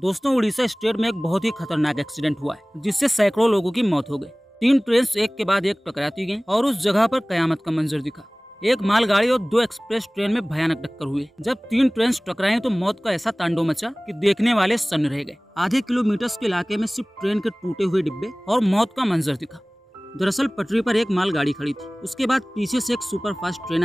दोस्तों, उड़ीसा स्टेट में एक बहुत ही खतरनाक एक्सीडेंट हुआ है, जिससे सैकड़ों लोगों की मौत हो गई। तीन ट्रेन एक के बाद एक टकराती गईं और उस जगह पर कयामत का मंजर दिखा। एक मालगाड़ी और दो एक्सप्रेस ट्रेन में भयानक टक्कर हुई। जब तीन ट्रेन टकराई तो मौत का ऐसा तांडव मचा कि देखने वाले सन्न रह गए। आधे किलोमीटर के इलाके में सिर्फ़ ट्रेन के टूटे हुए डिब्बे और मौत का मंजर दिखा। दरअसल, पटरी पर एक मालगाड़ी खड़ी थी। उसके बाद पीछे से एक सुपर फास्ट ट्रेन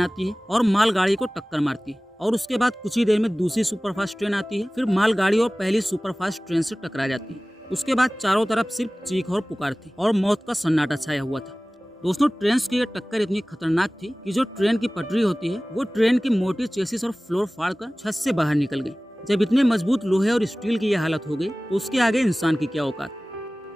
आती है और मालगाड़ी को टक्कर मारती है। और उसके बाद कुछ ही देर में दूसरी सुपरफास्ट ट्रेन आती है। फिर मालगाड़ी और पहली सुपरफास्ट ट्रेन से टकरा जाती है। उसके बाद चारों तरफ़ सिर्फ़ चीख और पुकार थी और मौत का सन्नाटा छाया हुआ था। दोस्तों ट्रेन की यह टक्कर इतनी खतरनाक थी कि जो ट्रेन की पटरी होती है, वो ट्रेन की मोटी चेसिस और फ्लोर फाड़ कर छत से बाहर निकल गई। जब इतने मज़बूत लोहे और स्टील की यह हालत हो गई तो उसके आगे इंसान की क्या औकात?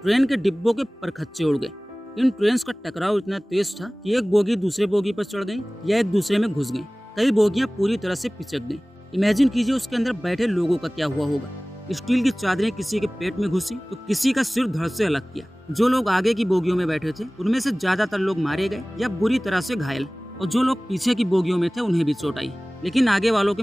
ट्रेन के डिब्बों के परखच्चे उड़ गए। इन ट्रेन का टकराव इतना तेज था कि एक बोगी दूसरे बोगी पर चढ़ गई या एक दूसरे में घुस गई। कई बोगियाँ पूरी तरह से पिचक गईं। इमेजिन कीजिए उसके अंदर बैठे लोगों का क्या हुआ होगा। स्टील की चादरें किसी के पेट में घुसी तो किसी का सिर धड़ से अलग किया। जो लोग आगे की बोगियों में बैठे थे, उनमें से ज़्यादातर लोग मारे गए या बुरी तरह से घायल। और जो लोग पीछे की बोगियों में थे, उन्हें भी चोट आई। लेकिन आगे वालों के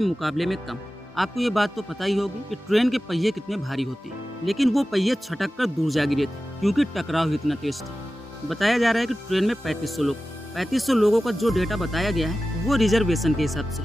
मुकाबले में कम। आपको ये बात तो पता ही होगी कि ट्रेन के पहिए कितने भारी होते हैं। लेकिन वो पहिए छटक कर दूर जा गिरे थे, क्योंकि टकराव इतना तेज था। बताया जा रहा है कि ट्रेन में पैंतीस लोग पैंतीस लोगों का जो डेटा बताया गया है, वो रिजर्वेशन के हिसाब से।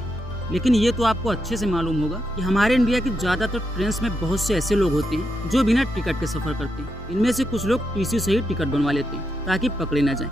लेकिन ये तो आपको अच्छे से मालूम होगा कि हमारे इंडिया की ज़्यादातर तो ट्रेन में बहुत से ऐसे लोग होते हैं, जो बिना टिकट के सफ़र करते हैं। इनमें से कुछ लोग टीसी से ही टिकट बनवा लेते हैं, ताकि पकड़े न जाए।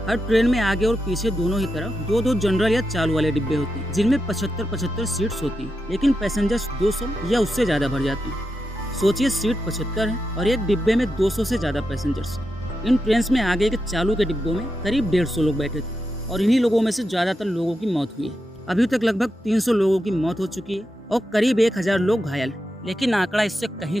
हर ट्रेन में आगे और पीछे दोनों ही तरफ़ दो दो जनरल या चालू वाले डिब्बे होते हैं, जिनमें पचहत्तर पचहत्तर सीट्स होती हैं, लेकिन पैसेंजर्स 200 या उससे ज़्यादा भर जाती हैं। सोचिए सीट पचहत्तर है और एक डिब्बे में 200 से ज़्यादा पैसेंजर्स इन ट्रेन में आगे के चालू के डिब्बों में करीब डेढ़ सौ लोग बैठे थे और इन्हीं लोगों में से ज़्यादातर लोगों की मौत हुई है। अभी तक लगभग 300 लोगों की मौत हो चुकी है और करीब 1000 लोग घायल लेकिन आंकड़ा इससे कहीं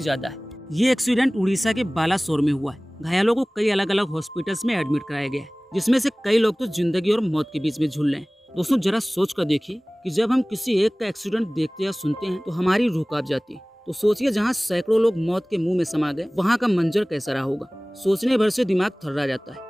ज़्यादा है। ये एक्सीडेंट उड़ीसा के बालासोर में हुआ है। घायलों को कई अलग अलग हॉस्पिटल्स में एडमिट कराया गया है, जिसमें से कई लोग तो ज़िंदगी और मौत के बीच में झूल रहे हैं। दोस्तों, जरा सोच कर देखिए कि जब हम किसी एक का एक्सीडेंट देखते या सुनते हैं तो हमारी रूह काँप जाती है। तो सोचिए, जहाँ सैकड़ों लोग मौत के मुँह में समा गए, वहाँ का मंजर कैसा रहा होगा? सोचने भर से दिमाग थर्रा जाता है।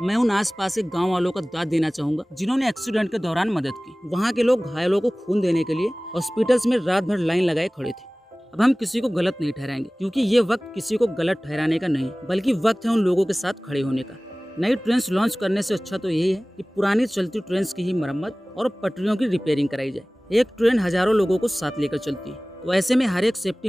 मैं उन आसपास के गाँव वालों का दाद देना चाहूँगा, जिन्होंने एक्सीडेंट के दौरान मदद की। वहाँ के लोग घायलों को खून देने के लिए हॉस्पिटल्स में रात भर लाइन लगाए खड़े थे। अब हम किसी को गलत नहीं ठहराएँगे, क्योंकि ये वक्त किसी को गलत ठहराने का नहीं, बल्कि वक्त है उन लोगों के साथ खड़े होने का। नई ट्रेन लॉन्च करने से अच्छा तो यही है कि पुरानी चलती ट्रेन की ही मरम्मत और पटरियों की रिपेयरिंग कराई जाए। एक ट्रेन हज़ारों लोगों को साथ लेकर चलती है तो ऐसे में हर एक सेफ्टी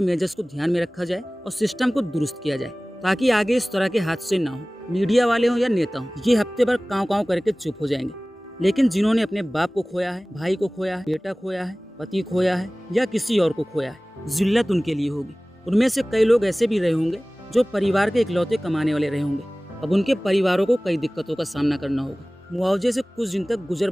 मेजर्स को ध्यान में रखा जाए और सिस्टम को दुरुस्त किया जाए। ताकि आगे इस तरह के हादसे ना हो। मीडिया वाले हो या नेता हो, ये हफ़्ते भर काव काव करके चुप हो जाएँगे। लेकिन जिन्होंने अपने बाप को खोया है, भाई को खोया है, बेटा खोया है, पति खोया है, या किसी और को खोया है, जिल्लत उनके लिए होगी। उनमें से कई लोग ऐसे भी रहे होंगे, जो परिवार के इकलौते कमाने वाले रहे होंगे। अब उनके परिवारों को कई दिक्कतों का सामना करना होगा। मुआवजे से कुछ दिन तक गुजर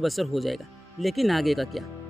बसर हो जाएगा। लेकिन आगे का क्या?